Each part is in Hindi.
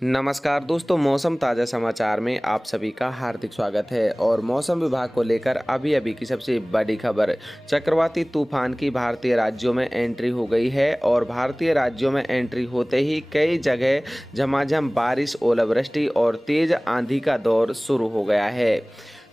नमस्कार दोस्तों, मौसम ताज़ा समाचार में आप सभी का हार्दिक स्वागत है और मौसम विभाग को लेकर अभी अभी की सबसे बड़ी खबर, चक्रवाती तूफ़ान की भारतीय राज्यों में एंट्री हो गई है और भारतीय राज्यों में एंट्री होते ही कई जगह झमाझम बारिश, ओलावृष्टि और तेज आंधी का दौर शुरू हो गया है।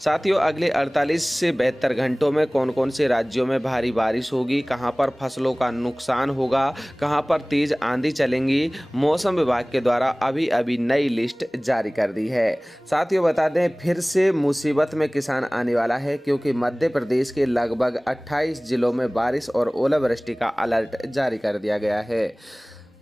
साथियों, अगले 48 से बहत्तर घंटों में कौन कौन से राज्यों में भारी बारिश होगी? कहाँ पर फ़सलों का नुकसान होगा? कहाँ पर तेज आंधी चलेंगी? मौसम विभाग के द्वारा अभी अभी नई लिस्ट जारी कर दी है। साथियों, बता दें, फिर से मुसीबत में किसान आने वाला है, क्योंकि मध्य प्रदेश के लगभग 28 जिलों में बारिश और ओलावृष्टि का अलर्ट जारी कर दिया गया है।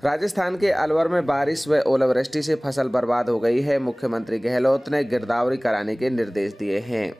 राजस्थान के अलवर में बारिश व ओलावृष्टि से फ़सल बर्बाद हो गई है। मुख्यमंत्री गहलोत ने गिरदावरी कराने के निर्देश दिए हैं।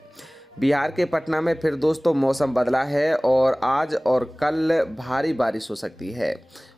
बिहार के पटना में फिर दोस्तों मौसम बदला है और आज और कल भारी बारिश हो सकती है।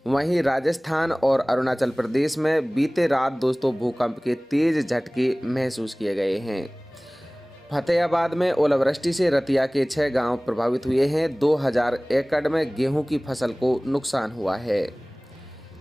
वहीं राजस्थान और अरुणाचल प्रदेश में बीते रात दोस्तों भूकंप के तेज झटके महसूस किए गए हैं। फतेहाबाद में ओलावृष्टि से रतिया के छः गाँव प्रभावित हुए हैं। 2000 एकड़ में गेहूँ की फ़सल को नुकसान हुआ है।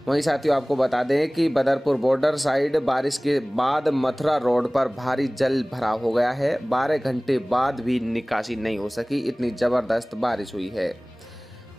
वहीं साथियों, आपको बता दें कि बदरपुर बॉर्डर साइड बारिश के बाद मथुरा रोड पर भारी जल भराव हो गया है। बारह घंटे बाद भी निकासी नहीं हो सकी, इतनी ज़बरदस्त बारिश हुई है।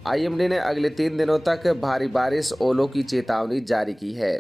आईएमडी ने अगले तीन दिनों तक भारी बारिश, ओलों की चेतावनी जारी की है।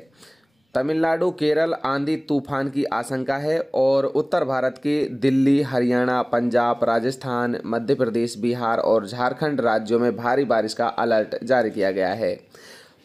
तमिलनाडु, केरल, आंधी तूफ़ान की आशंका है और उत्तर भारत के दिल्ली, हरियाणा, पंजाब, राजस्थान, मध्य प्रदेश, बिहार और झारखंड राज्यों में भारी बारिश का अलर्ट जारी किया गया है।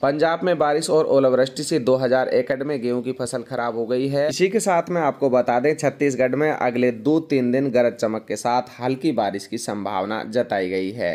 पंजाब में बारिश और ओलावृष्टि से 2000 एकड़ में गेहूँ की फ़सल खराब हो गई है। इसी के साथ में आपको बता दें, छत्तीसगढ़ में अगले दो तीन दिन गरज चमक के साथ हल्की बारिश की संभावना जताई गई है।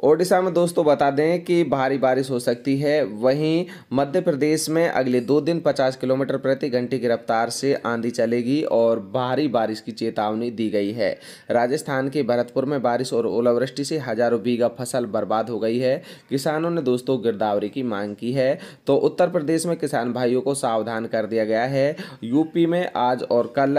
ओडिशा में दोस्तों बता दें कि भारी बारिश हो सकती है। वहीं मध्य प्रदेश में अगले दो दिन 50 किलोमीटर प्रति घंटे की रफ्तार से आंधी चलेगी और भारी बारिश की चेतावनी दी गई है। राजस्थान के भरतपुर में बारिश और ओलावृष्टि से हज़ारों बीघा फ़सल बर्बाद हो गई है। किसानों ने दोस्तों गिरदावरी की मांग की है। तो उत्तर प्रदेश में किसान भाइयों को सावधान कर दिया गया है। यूपी में आज और कल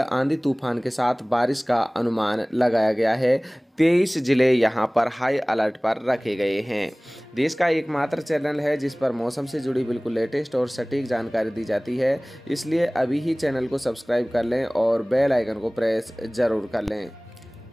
आंधी तूफ़ान के साथ बारिश का अनुमान लगाया गया है। तेईस ज़िले यहाँ पर हाई अलर्ट पर रखे गए हैं। देश का एकमात्र चैनल है, जिस पर मौसम से जुड़ी बिल्कुल लेटेस्ट और सटीक जानकारी दी जाती है। इसलिए अभी ही चैनल को सब्सक्राइब कर लें और बेल आइकन को प्रेस ज़रूर कर लें।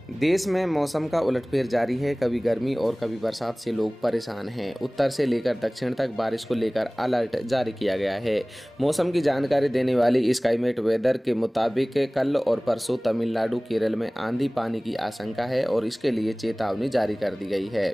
देश में मौसम का उलटफेर जारी है। कभी गर्मी और कभी बरसात से लोग परेशान हैं। उत्तर से लेकर दक्षिण तक बारिश को लेकर अलर्ट जारी किया गया है। मौसम की जानकारी देने वाली स्काईमेट वेदर के मुताबिक कल और परसों तमिलनाडु, केरल में आंधी पानी की आशंका है और इसके लिए चेतावनी जारी कर दी गई है।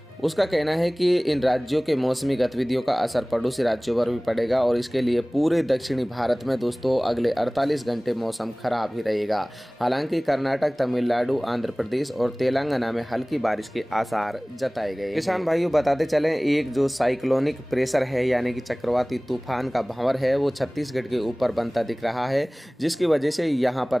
उसका कहना है कि इन राज्यों के मौसमी गतिविधियों का असर पड़ोसी राज्यों पर भी पड़ेगा और इसके लिए पूरे दक्षिणी भारत में दोस्तों अगले 48 घंटे मौसम खराब ही रहेगा। हालाँकि कर्नाटक, तमिलनाडु, आंध्र प्रदेश और तेलंगाना में हल्की बारिश के आसार जताए गए किसान भाइयों, बताते चले, एक जो साइक्लोनिक प्रेशर है, यानी कि चक्रवाती तूफ़ान का भंवर है, वो छत्तीसगढ़ के ऊपर बनता दिख रहा है, जिसकी वजह से यहाँ पर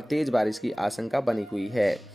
तेज बारिश की आशंका बनी हुई है।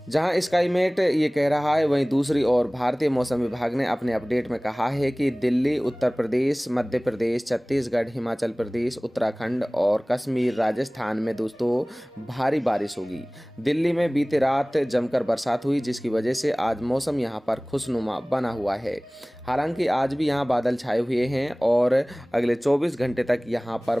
जहाँ स्काईमेट ये कह रहा है, वहीं दूसरी ओर भारतीय मौसम विभाग ने अपने अपडेट में कहा है कि दिल्ली, उत्तर प्रदेश, मध्य प्रदेश, छत्तीसगढ़, हिमाचल प्रदेश, उत्तराखंड और कश्मीर राजस्थान में दोस्तों भारी बारिश होगी। दिल्ली में बीते रात जमकर बरसात हुई, जिसकी वजह से आज मौसम यहाँ पर खुशनुमा बना हुआ है। हालाँकि आज भी यहाँ बादल छाए हुए हैं और अगले 24 घंटे तक यहाँ पर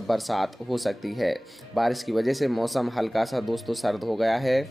बरसात हो सकती है। बारिश की वजह से मौसम हल्का सा दोस्तों सर्द हो गया है।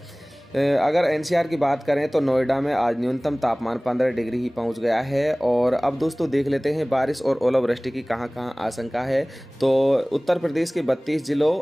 अगर एनसीआर की बात करें तो नोएडा में आज न्यूनतम तापमान 15 डिग्री ही पहुँच गया है और अब दोस्तों देख लेते हैं बारिश और ओलावृष्टि की कहाँ कहाँ आशंका है। तो उत्तर प्रदेश के 32 जिलों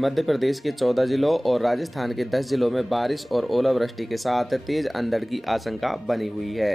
मध्य प्रदेश के 14 जिलों और राजस्थान के 10 जिलों में बारिश और ओलावृष्टि के साथ तेज अंधड़ की आशंका बनी हुई है।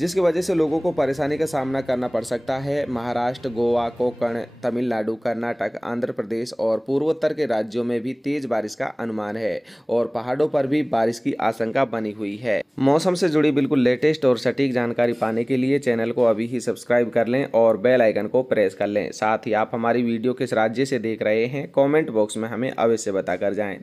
जिसकी वजह से लोगों को परेशानी का सामना करना पड़ सकता है। महाराष्ट्र, गोवा, कोकण, तमिलनाडु, कर्नाटक, आंध्र प्रदेश और पूर्वोत्तर के राज्यों में भी तेज बारिश का अनुमान है और पहाड़ों पर भी बारिश की आशंका बनी हुई है। मौसम से जुड़ी बिल्कुल लेटेस्ट और सटीक जानकारी पाने के लिए चैनल को अभी ही सब्सक्राइब कर लें और बेल आइकन को प्रेस कर लें। साथ ही आप हमारी वीडियो किस राज्य से देख रहे हैं, कॉमेंट बॉक्स में हमें अवश्य बताकर जाएँ।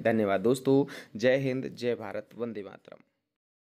धन्यवाद दोस्तों। जय हिंद, जय भारत, वंदे मातरम।